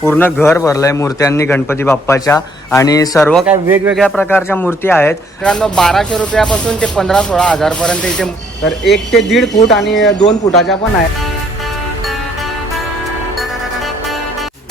पूर्ण घर भरलंय मूर्त्यांनी गणपती बाप्पाच्या. आणि सर्व काय वेगवेगळ्या प्रकारच्या मूर्ती आहेत. मित्रांनो बाराशे रुपयापासून ते पंधरा सोळा हजारपर्यंत इथे तर एक ते दीड फूट आणि दोन फुटाच्या पण आहे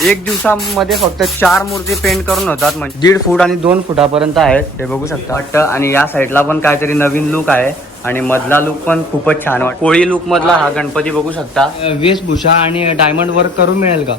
एक दिवसामध्ये फक्त चार मूर्ती पेंट करून होतात म्हणजे दीड फूट आणि दोन फुटापर्यंत आहेत. हे बघू शकता. वाटतं आणि या साईडला पण काहीतरी नवीन लुक आहे. आणि मधला लुक पण खूपच छान वाटतं. कोळी लुक मधला हा गणपती बघू शकता. वेशभूषा आणि डायमंड वर्क करून मिळेल का?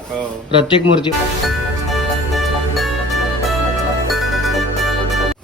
प्रत्येक मूर्ती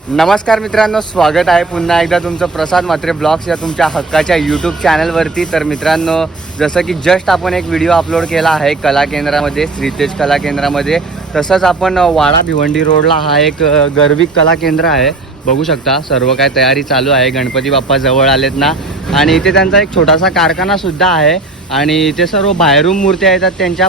नमस्कार मित्रांनो स्वागत आहे पुन्हा एकदा तुमचं प्रसाद मात्रे ब्लॉग्स या तुमच्या हक्काच्या यूट्यूब चॅनलवरती तर मित्रांनो जसं की जस्ट आपण एक व्हिडिओ अपलोड केला आहे कला केंद्रामध्ये श्रीतेज कला केंद्रामध्ये तसंच आपण वाडा भिवंडी रोडला हा एक गर्विक कला केंद्र आहे. बघू शकता. सर्व काय तयारी चालू आहे. गणपती बाप्पा जवळ आलेत ना. आणि इथे त्यांचा एक छोटासा कारखाना सुद्धा आहे. आणि इथे सर्व बाहेरून मूर्त्या येतात त्यांच्या.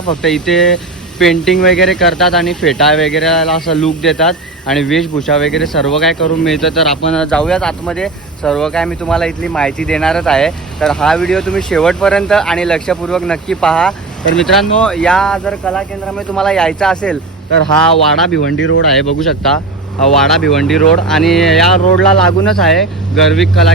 फक्त इथे पेंटिंग वगैरे करतात आणि फेटा वगैरेला असं लुक देतात. आणि वेशभूषा वगैरे सर्व काय करून मिळतं. तर आपण जाऊयात आतमध्ये. सर्व काय मी तुम्हाला इथली माहिती देणारच आहे. तर हा व्हिडिओ तुम्ही शेवटपर्यंत आणि लक्षपूर्वक नक्की पहा. तर मित्रांनो या जर कला केंद्रामध्ये तुम्हाला यायचं असेल तर हा वाडा भिवंडी रोड आहे. बघू शकता. वाडा भिवंडी रोड आणि या रोडला लागूनच आहे गर्विक कला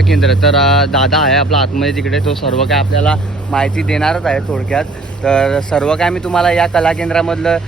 केंद्र. तर दादा आहे आपला आतमध्ये तिकडे तो सर्व काय आपल्याला माहिती देणारच आहे थोडक्यात. तर सर्व काय मी तुम्हाला या कला केंद्रामधलं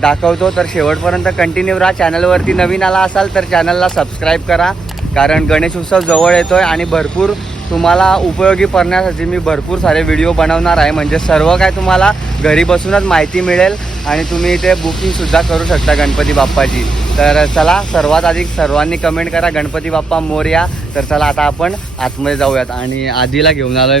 दाखवतो. तर शेवटपर्यंत कंटिन्यू राहा. चॅनलवरती नवीन आला असाल तर चॅनलला सबस्क्राईब करा. कारण गणेश उत्सव जवळ येतो आहे आणि भरपूर तुम्हाला उपयोगी पडण्यासाठी मी भरपूर सारे व्हिडिओ बनवणार आहे. म्हणजे सर्व काय तुम्हाला घरी बसूनच माहिती मिळेल आणि तुम्ही इथे बुकिंगसुद्धा करू शकता गणपती बाप्पाची. तर चला सर्वात आधी सर्वांनी कमेंट करा गणपती बाप्पा मोरया तर चला आता आपण आतमध्ये जाऊयात. आणि आधीला घेऊन आलो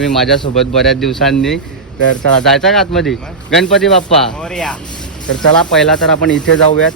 मी माझ्यासोबत बऱ्याच दिवसांनी. तर चला जायचं का आतमध्ये? गणपती बाप्पा. तर चला पहिला तर आपण इथे जाऊयात.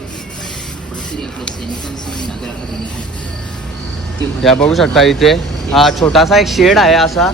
या बघू शकता इथे. हा छोटासा एक शेड आहे असा.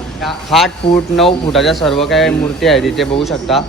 आठ फूट नऊ फुटाच्या सर्व काही मूर्ती आहेत इथे बघू शकता.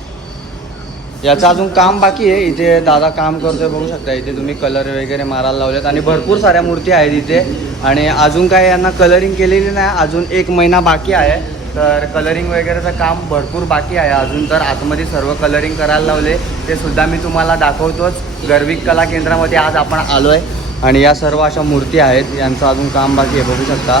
याचं अजून काम बाकी आहे. इथे दादा काम करतोय बघू शकता. इथे तुम्ही कलर वगैरे मारायला लावलेत आणि भरपूर साऱ्या मूर्ती आहेत इथे. आणि अजून काय यांना कलरिंग केलेली नाही. अजून एक महिना बाकी आहे. तर कलरिंग वगैरेचं काम भरपूर बाकी आहे. अजून तर आतमध्ये सर्व कलरिंग करायला लावले. ते सुद्धा मी तुम्हाला दाखवतोच. गर्विक कला केंद्रामध्ये आज आपण आलो आहे आणि या सर्व अशा मूर्ती आहेत. यांचं अजून काम बाकी आहे बघू शकता.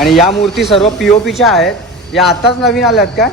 आणि या मूर्ती सर्व पी ओ पीच्या आहेत. या आत्ताच नवीन आल्यात काय?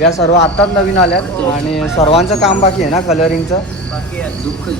या सर्व आत्ताच नवीन आल्यात आणि सर्वांचं काम बाकी आहे ना कलरिंगचं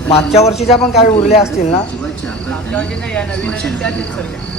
मागच्या वर्षीच्या पण काही उरल्या असतील ना?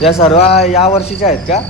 या सर्व या वर्षीच्या आहेत का?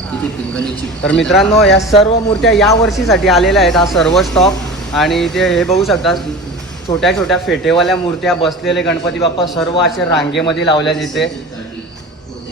तर मित्रांनो या सर्व मूर्त्या या वर्षीसाठी आलेल्या आहेत. हा सर्व स्टॉक आणि इथे हे बघू शकता छोट्या छोट्या फेटेवाल्या मूर्त्या बसलेले गणपती बाप्पा सर्व असे रांगेमध्ये लावल्या जिथे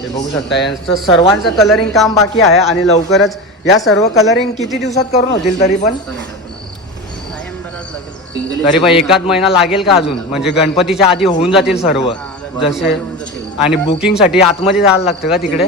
ते बघू शकता यांचं सर्वांचं कलरिंग काम बाकी आहे आणि लवकरच या सर्व कलरिंग किती दिवसात करून होतील तरी पण? तरी पण एकाच महिना लागेल का अजून? म्हणजे गणपतीच्या आधी होऊन जातील सर्व. जसे आणि बुकिंगसाठी आतमध्ये जायला लागतं का तिकडे?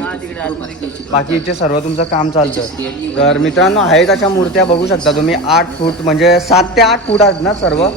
बाकी इथे सर्व तुमचं काम चालतं. तर मित्रांनो आहेत अशा मूर्त्या बघू शकता तुम्ही आठ फूट म्हणजे सात ते आठ फूट आहेत ना सर्व?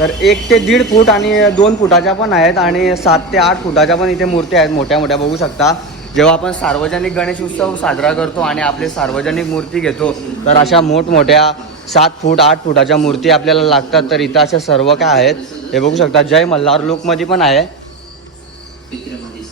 तर एक ते दीड फूट आणि दोन फुटाच्या पण आहेत आणि सात ते आठ फुटाच्या पण इथे मूर्त्या आहेत मोठ्या मोठ्या बघू शकता. जेव्हा आपण सार्वजनिक गणेश उत्सव साजरा करतो आणि आपले सार्वजनिक मूर्ती घेतो तर अशा मोठमोठ्या सात फूट आठ फुटाच्या मूर्ती आपल्याला लागतात. तर इथं अशा सर्व काय आहेत हे बघू शकता. जय मल्हार लुकमध्ये पण आहे.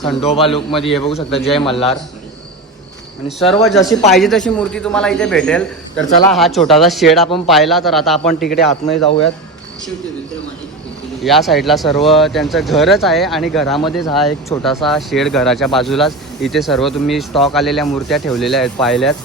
खंडोबा लुकमध्ये हे बघू शकता. जय मल्हार. आणि सर्व जशी पाहिजे तशी मूर्ती तुम्हाला इथे भेटेल. तर चला हा छोटासा शेड आपण पाहिला तर आता आपण तिकडे आतमध्ये जाऊयात. या साईडला सर्व त्यांचं घरच आहे आणि घरामध्येच हा एक छोटासा शेड घराच्या बाजूलाच. इथे सर्व तुम्ही स्टॉक आलेल्या मूर्त्या ठेवलेल्या आहेत पाहिल्याच.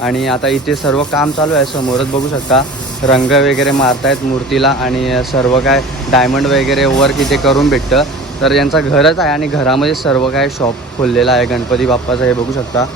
आणि आता इथे सर्व काम चालू आहे समोरच बघू शकता. रंग वगैरे मारतायत मूर्तीला आणि सर्व काय डायमंड वगैरे वर्क इथे करून भेटतं. तर यांचं घरच आहे आणि घरामध्ये सर्व काय शॉप खोललेलं आहे. गणपती बाप्पाचं हे बघू शकता.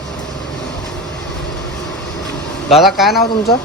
दादा काय नाव तुमचं?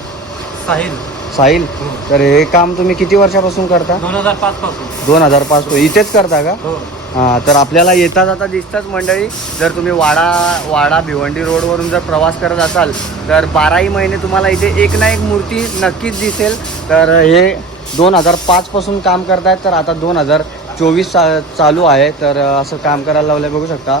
साहिल. साहिल तर हे काम तुम्ही किती वर्षापासून करता? दोन हजार पाच पासून. दोन हजार पाच इथेच करता का? हो. हां तर आपल्याला येता जाता दिसताच मंडळी. जर तुम्ही वाडा वाडा भिवंडी रोडवरून जर प्रवास करत असाल तर बाराही महिने तुम्हाला इथे एक ना एक मूर्ती नक्कीच दिसेल. तर हे दोन हजार पाचपासून काम करतायत. तर आता दोन हजार चोवीस चा चालू आहे. तर असं काम करायला लावलं बघू शकता.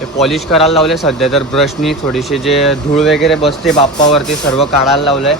ते पॉलिश करायला लावले सध्या तर ब्रशनी थोडीशी जे धूळ वगैरे बसते बाप्पावरती सर्व काढायला लावलंय.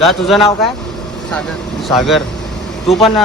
दा तुझं नाव काय? सागर. सागर. तू पण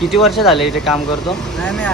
किती वर्ष झाले इथे काम करतो? नाही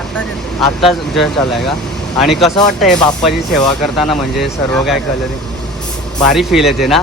आत्ताच जस्ट चालू का? आणि कसं वाटतं हे बाप्पाची सेवा करताना म्हणजे सर्व काय कलरिंग भारी फील येते ना?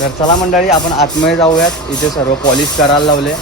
तर चला मंडळी आपण आतमध्ये जाऊयात. इथे सर्व पॉलिश करायला लावले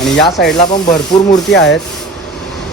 आणि या साईडला पण भरपूर मूर्ती आहेत.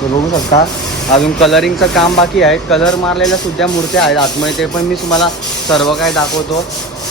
ते बघू शकता. अजून कलरिंगचं काम बाकी आहे. कलर मारलेल्या सुद्धा मूर्त्या आहेत. आतमध्ये ते पण मी तुम्हाला सर्व काय दाखवतो.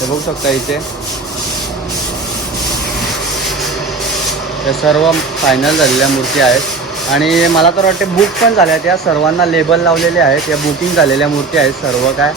ते बघू शकता इथे. या सर्व फायनल झालेल्या मूर्ती आहेत. आणि मला तर वाटते बुक पण झाल्या त्या सर्वांना लेबल लावलेले आहेत. या बुकिंग झालेल्या मूर्ती आहेत सर्व काय.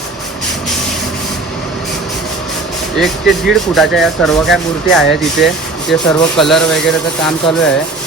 एक ते दीड फुटाच्या या सर्व काय मूर्ती आहेत इथे. ते सर्व कलर वगैरेचं काम चालू आहे.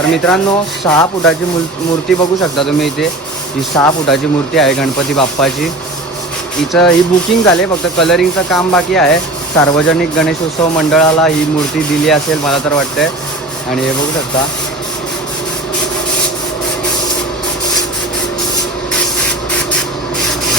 तर मित्रांनो सहा फुटाची मूर्ती बघू शकता तुम्ही इथे. ही सहा फुटाची मूर्ती आहे गणपती बाप्पाची. हिचं ही बुकिंग झाली फक्त कलरिंगचं काम बाकी आहे. सार्वजनिक गणेशोत्सव मंडळाला ही मूर्ती दिली असेल मला तर वाटतंय. आणि हे बघू शकता.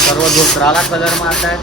सर्व धोत्राला कलर मारत आहेत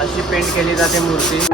अशी पेंट केली जाते मूर्ती.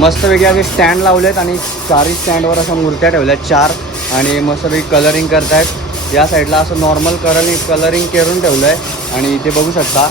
मस्तपैकी असे स्टँड लावलेत आणि चारही स्टँडवर अशा मूर्त्या ठेवल्यात चार. आणि मस्तपैकी कलरिंग करतायत. या साईडला असं नॉर्मल कलरिंग कलरिंग करून ठेवलं आहे आणि इथे बघू शकता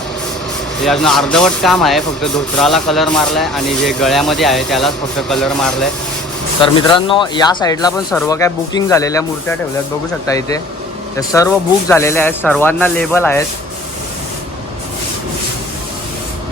हे अजून अर्धवट काम आहे फक्त धोत्राला कलर मारला आहे आणि जे गळ्यामध्ये आहे त्यालाच फक्त कलर मारला आहे तर मित्रांनो या साईडला पण सर्व काय बुकिंग झालेल्या मूर्त्या ठेवल्यात. बघू शकता इथे. ते सर्व बुक झालेले आहेत सर्वांना लेबल आहेत.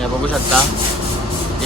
या बघू शकता.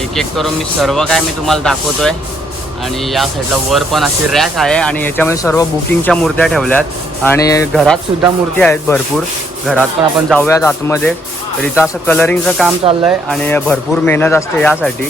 एक एक करून मी सर्व काय मी तुम्हाला दाखवतोय. आणि या साईडला वर पण अशी रॅक आहे आणि याच्यामध्ये सर्व बुकिंगच्या मूर्त्या ठेवल्यात. आणि घरात सुद्धा मूर्ती आहेत भरपूर. घरात पण आपण जाऊयात आतमध्ये. तर इथं असं कलरिंगचं काम चाललं आहे आणि भरपूर मेहनत असते यासाठी.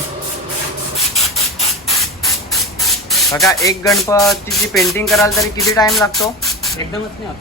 बघा एक गणपतीची पेंटिंग करायला तरी किती टाइम लागतो? एकदमच नाही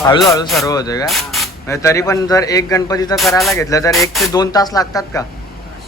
हळूहळू सर्व होते का? म्हणजे तरी पण जर एक गणपतीचं करायला घेतलं तर एक ते दोन तास लागतात का?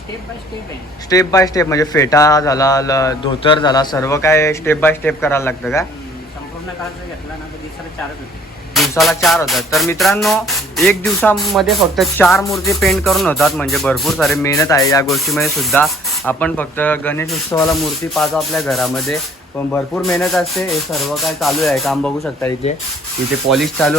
स्टेप बाय स्टेप आहे. स्टेप बाय स्टेप म्हणजे फेटा झाला ल- धोतर झाला सर्व काय स्टेप बाय स्टेप करायला लागतं का? हम्म, संपूर्ण काळ जर घेतला ना तर दिवसाला चारच होते. दिवसाला चार होतात. तर मित्रांनो एक दिवसामध्ये फक्त चार मूर्ती पेंट करून होतात. म्हणजे भरपूर सारे मेहनत आहे या गोष्टीमध्ये सुद्धा. आपण फक्त गणेश उत्सवाला मूर्ती पाहतो आपल्या घरामध्ये. पण भरपूर मेहनत असते. हे सर्व काय चालू आहे. काम बघू शकता इथे. इथे पॉलिश चालू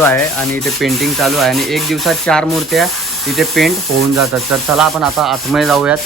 आहे आणि इथे पेंटिंग चालू आहे. आणि एक दिवसात चार मूर्त्या इथे पेंट होऊन जातात. तर चला आपण आता आतमध्ये जाऊयात.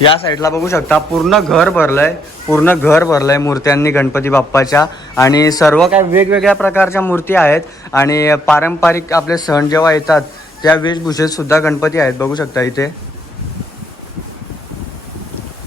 या साईडला बघू शकता. पूर्ण घर भरलंय. पूर्ण घर भरलंय मूर्त्यांनी गणपती बाप्पाच्या. आणि सर्व काय वेगवेगळ्या प्रकारच्या मूर्ती आहेत. आणि पारंपरिक आपले सण जेव्हा येतात त्या वेशभूषेत सुद्धा गणपती आहेत. बघू शकता इथे.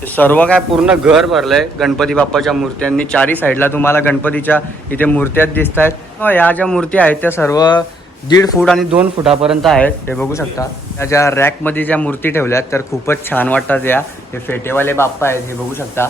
सर्व काय पूर्ण घर भरलं आहे गणपती बाप्पाच्या मूर्त्यांनी. चारी साईडला तुम्हाला गणपतीच्या इथे मूर्त्याच दिसत आहेत हो, या ज्या मूर्ती आहेत त्या सर्व दीड फूट आणि दोन फुटापर्यंत आहेत. हे बघू शकता. या ज्या रॅकमध्ये ज्या मूर्ती ठेवल्यात तर खूपच छान वाटतात या. हे फेटेवाले बाप्पा आहेत हे बघू शकता.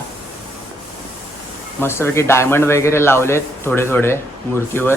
मस्तपैकी डायमंड वगैरे लावलेत थोडे थोडे मूर्तीवर.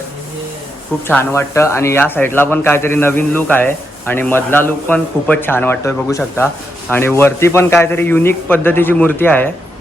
खूप छान वाटतं. आणि या साईडला पण काहीतरी नवीन लुक आहे. आणि मधला लुक पण खूपच छान वाटतोय बघू शकता. आणि वरती पण काहीतरी युनिक पद्धतीची मूर्ती आहे.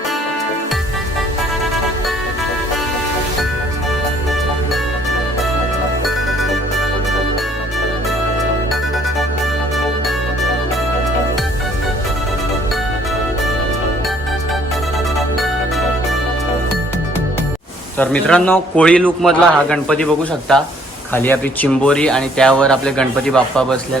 तर मित्रांनो कोळी लुकमधला हा गणपती बघू शकता. खाली आपली चिंबोरी आणि त्यावर आपले गणपती बाप्पा बसलेत.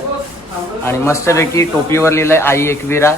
आणि मस्तपैकी टोपीवर लिहिलंय आई एकविरा.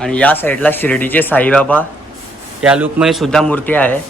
आणि या साईडला शिर्डीचे साईबाबा. त्या लुकमध्ये सुद्धा मूर्ती आहे.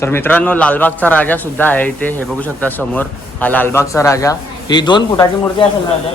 तर मित्रांनो लालबागचा राजा सुद्धा आहे इथे. हे बघू शकता समोर. हा लालबागचा राजा. ही दोन फुटाची मूर्ती असेल ना राजा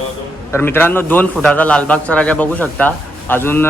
तर मित्रांनो दोन फुटाचा लालबागचा राजा बघू शकता. अजून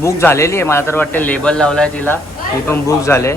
बुक झालेली आहे. मला तर वाटते लेबल लावलाय तिला. ही पण बुक झाले.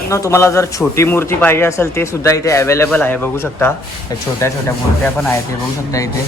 न तुम्हाला जर छोटी मूर्ती पाहिजे असेल ते सुद्धा इथे अवेलेबल आहे. बघू शकता. छोट्या छोट्या मूर्त्या पण आहेत. हे बघू शकता इथे.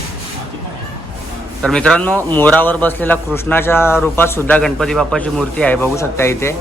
तर मित्रांनो मोरावर बसलेला कृष्णाच्या रूपात सुद्धा गणपती बाप्पाची मूर्ती आहे. बघू शकता इथे.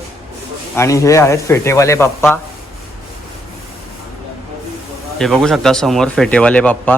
आणि हे आहेत फेटेवाले बाप्पा. हे बघू शकता समोर फेटेवाले बाप्पा.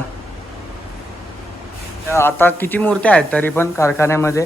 आता किती मूर्त्या आहेत तरी पण कारखान्यामध्ये?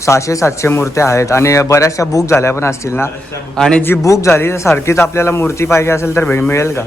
सहाशे सातशे मूर्त्या आहेत आणि बऱ्याचशा बुक झाल्या पण असतील ना? आणि जी बुक झाली सारखीच आपल्याला मूर्ती पाहिजे असेल तर भेट मिळेल का?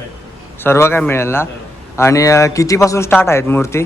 सर्व काय मिळेल ना? आणि कितीपासून स्टार्ट आहेत मूर्ती?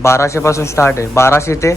बाराशे पासून स्टार्ट आहे. बाराशे ते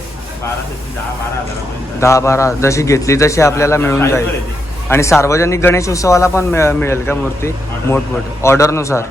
दहा बारा जशी घेतली तशी आपल्याला मिळून जाईल. आणि सार्वजनिक गणेश उत्सवाला पण मिळ- मिळेल का मूर्ती? मोठमोठ ऑर्डरनुसार.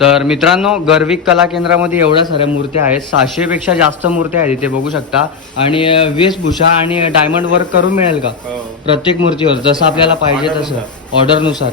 तर मित्रांनो गर्विक कला केंद्रामध्ये एवढ्या साऱ्या मूर्त्या आहेत. सहाशे पेक्षा जास्त मूर्त्या आहेत इथे बघू शकता. आणि वेशभूषा आणि डायमंड वर्क करून मिळेल का? हो. प्रत्येक मूर्तीवर जसं आपल्याला पाहिजे तसं. ऑर्डरनुसार.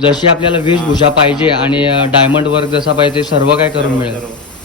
जशी आपल्याला वेशभूषा पाहिजे आणि डायमंड वर्क जसा पाहिजे सर्व काय करून मिळेल.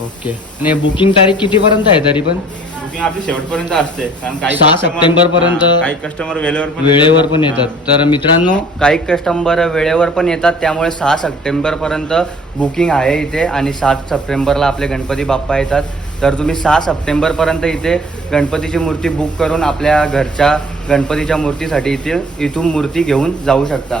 ओके. आणि बुकिंग तारीख कितीपर्यंत आहे तरी पण? बुकिंग आपली शेवटपर्यंत असते. कारण काही सहा customer- सप्टेंबरपर्यंत हा, काही कस्टमर वेळेवर पण वेळेवर पण. येतात. तर मित्रांनो काही कस्टमर वेळेवर पण येतात त्यामुळे सहा सप्टेंबरपर्यंत बुकिंग आहे इथे आणि सात सप्टेंबरला आपले गणपती बाप्पा येतात. तर तुम्ही सहा सप्टेंबरपर्यंत इथे गणपतीची मूर्ती बुक करून आपल्या घरच्या गणपतीच्या मूर्तीसाठी इथे इथून मूर्ती घेऊन जाऊ शकता.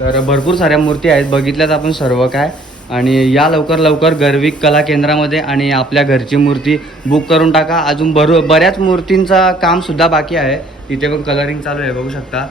तर भरपूर साऱ्या मूर्ती आहेत. बघितल्यात आपण सर्व काय. आणि या लवकर लवकर गर्विक कला केंद्रामध्ये आणि आपल्या घरची मूर्ती बुक करून टाका. अजून बरो बऱ्याच मूर्तींचा काम सुद्धा बाकी आहे. इथे पण कलरिंग चालू आहे बघू शकता.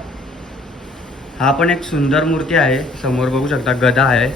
हा पण एक सुंदर मूर्ती आहे. समोर बघू शकता गदा आहे.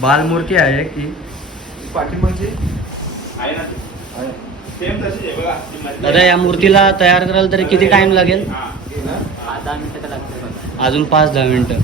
बालमूर्ती. आहे की पाठीमागची? आहे ना सेम तशीच आहे बघा. ती मधली दादा या मूर्तीला तयार करायला तरी किती टाइम लागेल? हा. अजून पाच दहा मिनटं.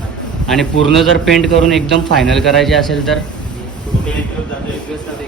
आणि पूर्ण जर पेंट करून एकदम फायनल करायची असेल तर?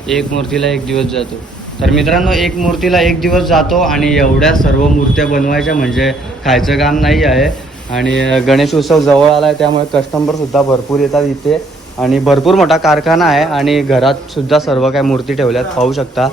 एक मूर्तीला एक दिवस जातो. तर मित्रांनो एक मूर्तीला एक दिवस जातो आणि एवढ्या सर्व मूर्त्या बनवायच्या म्हणजे खायचं काम नाही आहे. आणि गणेश उत्सव जवळ आला आहे त्यामुळे कस्टमरसुद्धा भरपूर येतात इथे. आणि भरपूर मोठा कारखाना आहे आणि घरातसुद्धा सर्व काही मूर्ती ठेवल्यात पाहू शकता.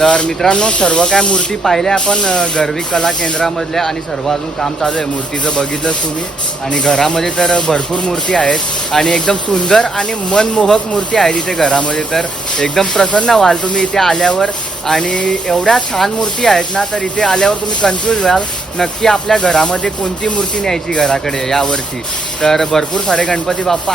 तर मित्रांनो सर्व काय मूर्ती पाहिल्या आपण गर्वी कला केंद्रामधल्या आणि सर्व अजून काम चालू आहे. मूर्तीचं बघितलंच तुम्ही. आणि घरामध्ये तर भरपूर मूर्ती आहेत. आणि एकदम सुंदर आणि मनमोहक मूर्ती आहे तिथे घरामध्ये. तर एकदम प्रसन्न व्हाल तुम्ही इथे आल्यावर. आणि एवढ्या छान मूर्ती आहेत ना तर इथे आल्यावर तुम्ही कन्फ्यूज व्हाल. नक्की आपल्या घरामध्ये कोणती मूर्ती न्यायची घराकडे यावर्षी तर भरपूर सारे गणपती बाप्पा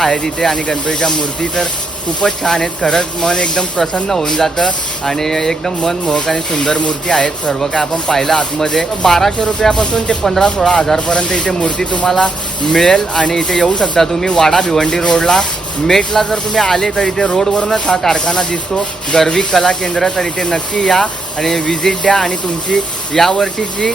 आहेत इथे आणि गणपतीच्या मूर्ती तर खूपच छान आहेत. खरंच मन एकदम प्रसन्न होऊन जातं आणि एकदम मनमोहक आणि सुंदर मूर्ती आहेत. सर्व काय आपण पाहिलं आतमध्ये. बाराशे रुपयापासून ते पंधरा सोळा हजारपर्यंत इथे मूर्ती तुम्हाला मिळेल आणि इथे येऊ शकता तुम्ही वाडा भिवंडी रोडला. मेटला जर तुम्ही आले तर इथे रोडवरूनच हा कारखाना दिसतो. गर्वी कला केंद्र तर इथे नक्की या आणि व्हिजिट द्या आणि तुमची यावर्षीची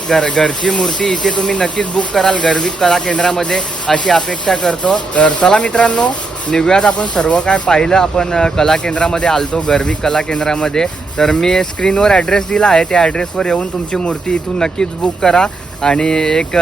घर घरची मूर्ती इथे तुम्ही नक्कीच बुक कराल. गर्वी कला केंद्रामध्ये अशी अपेक्षा करतो. तर चला मित्रांनो निघूयात आपण. सर्व काय पाहिलं आपण कला केंद्रामध्ये आलतो गर्वी कला केंद्रामध्ये. तर मी स्क्रीनवर ॲड्रेस दिला आहे. त्या ॲड्रेसवर येऊन तुमची मूर्ती इथून नक्कीच बुक करा. आणि एक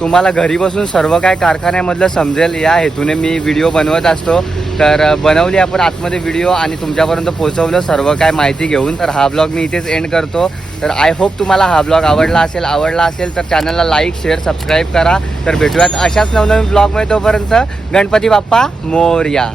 तुम्हाला घरी बसून सर्व काय कारखान्यामधलं समजेल या हेतूने मी व्हिडिओ बनवत असतो. तर बनवली आपण आतमध्ये व्हिडिओ आणि तुमच्यापर्यंत पोहोचवलं सर्व काय माहिती घेऊन. तर हा ब्लॉग मी इथेच एंड करतो. तर आय होप तुम्हाला हा ब्लॉग आवडला असेल आवडला असेल तर चॅनलला लाईक शेअर सबस्क्राईब करा. तर भेटूयात अशाच नवनवीन ब्लॉगमध्ये तोपर्यंत गणपती बाप्पा मोरया.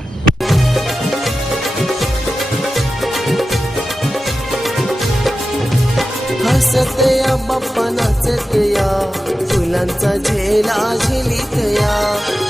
हसते या बाप्पा नाचते या मुलांचा झेला झिलितया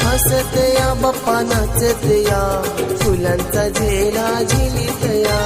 हसतया बाप्पा नाचतया फुलांचा झेला झिलितया